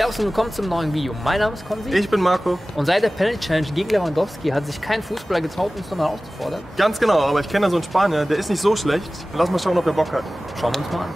Servus und willkommen zum neuen Video. Mein Name ist Konzi. Ich bin Marco. Und seit der Penalty Challenge gegen Lewandowski hat sich kein Fußballer getraut, uns nochmal aufzufordern. Ganz genau, aber ich kenne da so einen Spanier, der ist nicht so schlecht. Lass mal schauen, ob er Bock hat. Schauen wir uns mal an.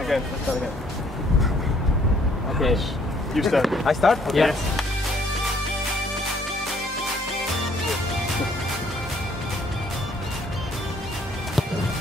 Again, start again. Okay. You start. I start? Yes.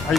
Hi.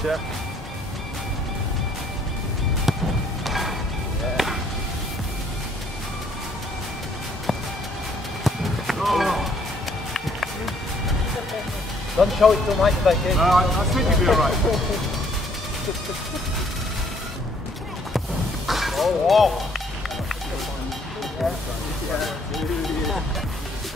Tja. Don't show it too much like this. I think you'll be alright.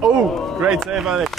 Oh, great save, Alex.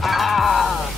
Ah.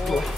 Yeah.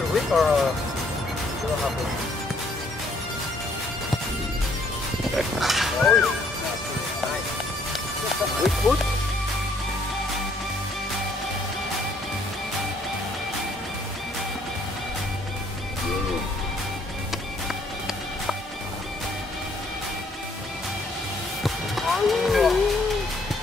Your weak or uh, you don't have to? Weak foot?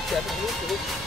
That's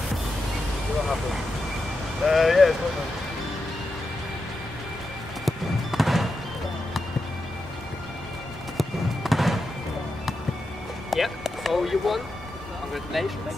weak or uh, you don't have to? Uh, yeah, it's good. Yep. So you won. Congratulations.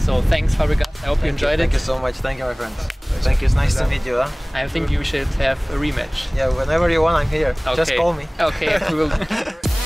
So thanks Fabregas. I hope you enjoyed Thank it. Thank you so much. Thank you, my friends. Thank you. It's nice to meet you. Huh? I think you should have a rematch. Yeah, whenever you want, I'm here. Just call me. Okay, we will.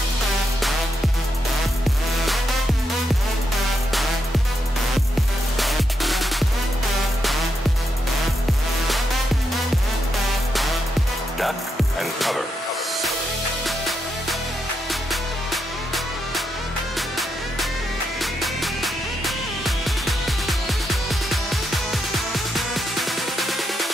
duck and cover.